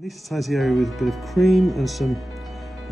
Anaesthetise the area with a bit of cream and some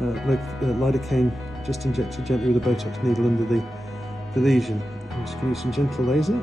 uh, uh, lidocaine just injected gently with a Botox needle under the, the lesion. I'm just going to use some gentle laser.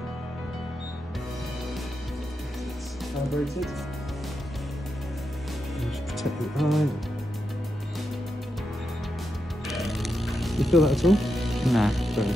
It's calibrated. Just protect the eye. You feel that at all? No. Good.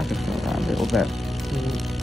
I can feel that a little bit.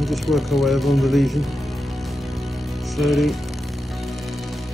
We'll just work our way along the lesion, slowly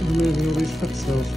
removing all these fat cells.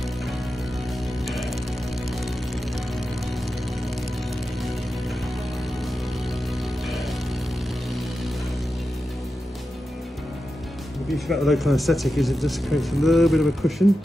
The beauty about the local anaesthetic is it just creates a little bit of a cushion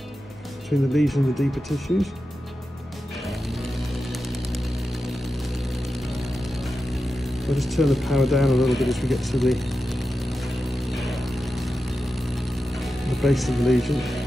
between the lesion and the deeper tissues. We'll just turn the power down a little bit as we get to the the base of the lesion.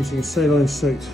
Using a saline soaked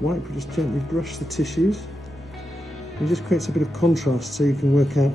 wipe, we just gently brush the tissues. It just creates a bit of contrast so you can work out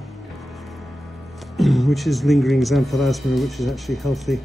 which is lingering xanthelasma and which is actually healthy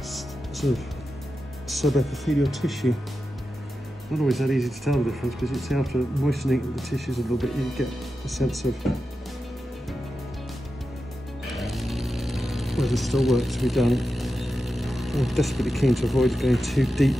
sort of subepithelial tissue. Not always that easy to tell the difference because it's after moistening the tissues a little bit you get a sense of where there's still work to be done. I'm desperately keen to avoid going too deep.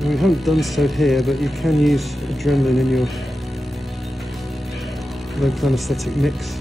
And we haven't done so here, but you can use adrenaline in your local anaesthetic mix.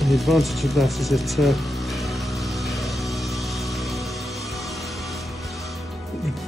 And the advantage of that is that uh,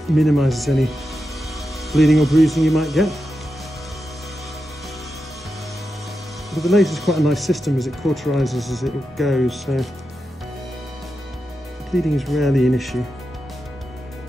minimises any bleeding or bruising you might get. But the laser is quite a nice system as it cauterizes as it goes, so bleeding is rarely an issue.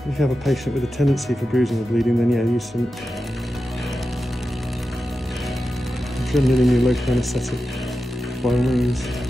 If you have a patient with a tendency for bruising or bleeding, then yeah, use some adrenaline in your local anaesthetic by all means.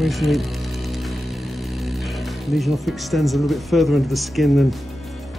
Recently, lesion often extends a little bit further under the skin than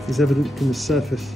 is evident from the surface.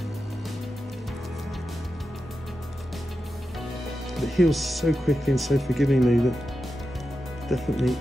It heals so quickly and so forgivingly that definitely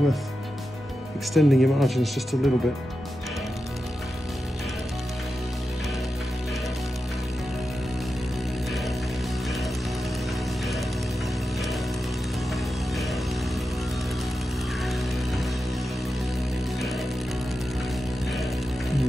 worth extending your margins just a little bit.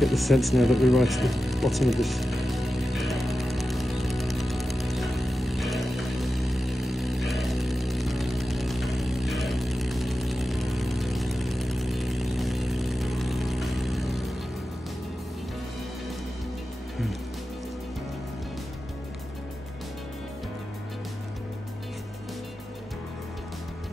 Get the sense now that we're right at the bottom of this.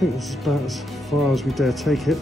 Think this is about as far as we dare take it.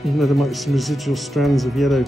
Even though there might be some residual strands of yellow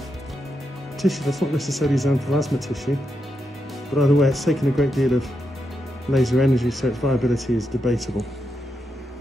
tissue, that's not necessarily xanthelasma tissue. But either way, it's taken a great deal of laser energy, so its viability is debatable.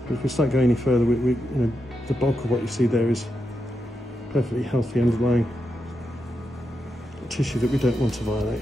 But if we start going any further, we, we, you know, the bulk of what you see there is perfectly healthy underlying tissue that we don't want to violate.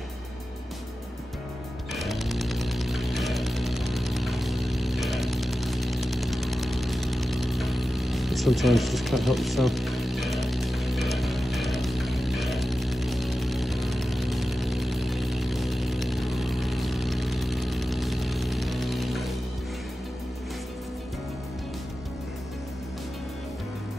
Sometimes just can't help yourself.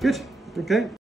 Good. Okay.